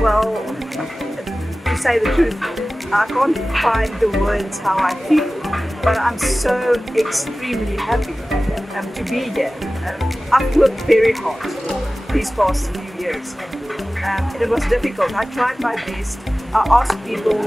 Well, to say the truth, I can't find the words how I feel, but I'm so extremely happy um, to be here. Um, I've worked very hard these past few years. Um, and it was difficult. I tried my best. I asked people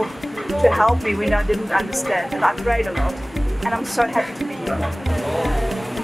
to help me when I didn't understand, and I prayed a lot. And I'm so happy to be here.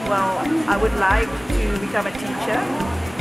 Well, I would like to become a teacher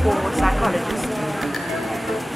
for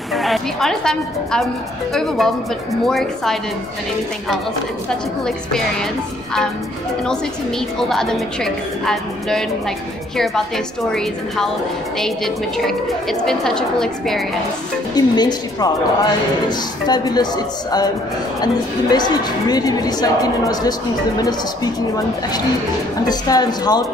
psychologists. To be honest, I'm, I'm overwhelmed but more excited than anything else. It's such a cool experience um, and also to meet all the other matrics and learn, like, hear about their stories and how they did matric. It's been such a cool experience. Immensely proud. I, it's fabulous. It's um, and the, the message really, really sank in. And I was listening to the minister speaking, and one actually understands how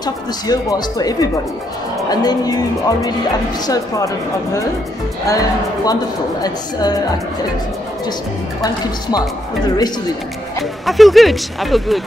tough this year was for everybody. And then you are really, I'm so proud of, of her. Um, wonderful. It's, uh, I, it's just one can smile for the rest of the year. I feel good. I feel good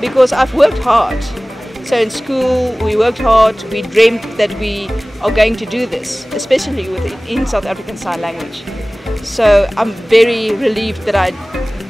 because I've worked hard. So in school, we worked hard. We dreamed that we are going to do this, especially with in South African Sign Language. So I'm very relieved that I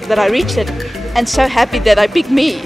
that I reached it, and so happy that I picked me.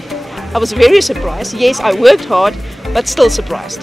I was very surprised. Yes, I worked hard, but still surprised.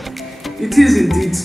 It is indeed,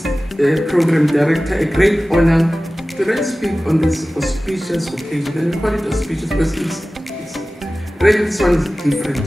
uh, Program Director, a great honor to really speak on this auspicious occasion. And we call it auspicious because it's, it's this one is different.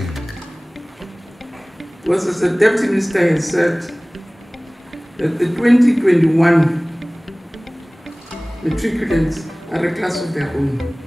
Because as the Deputy Minister has said, that the 2021 matriculants are a class of their own.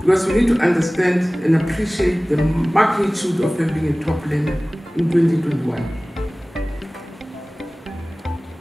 Because we need to understand and appreciate the magnitude of them being a top learner in 2021.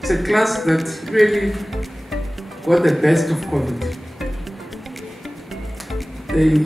It's a class that really got the best of COVID. They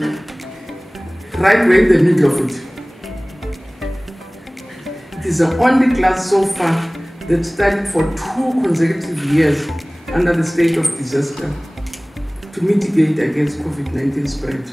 right in the middle of it. It is the only class so far that studied for two consecutive years under the state of disaster to mitigate against COVID-19 spread.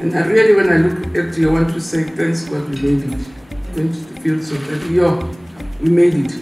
And I really, when I look at you, I want to say, thanks God we made it. You to feel so that, yo, we made it.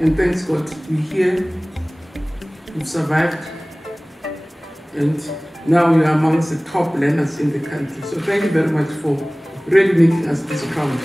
And thanks God we're here, we've survived, and now we are amongst the top learners in the country. So thank you very much for really making us this proud.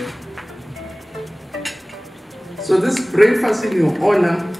So this breakfast in your honor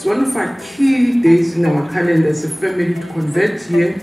it's one of our key days in our calendar as a family to convert here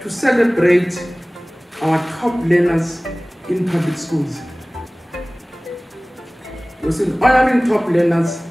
to celebrate our top learners in public schools. In honoring top learners,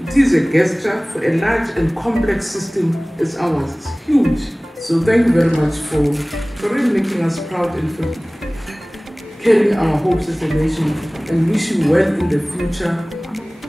it is a gesture for a large and complex system as ours. It's huge. So thank you very much for, for really making us proud and for carrying our hopes as a nation and wish you well in the future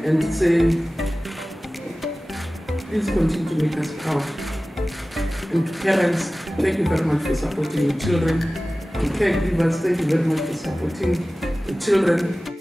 and say please continue to make us proud. And parents, thank you very much for supporting your children. To caregivers, thank you very much for supporting the children.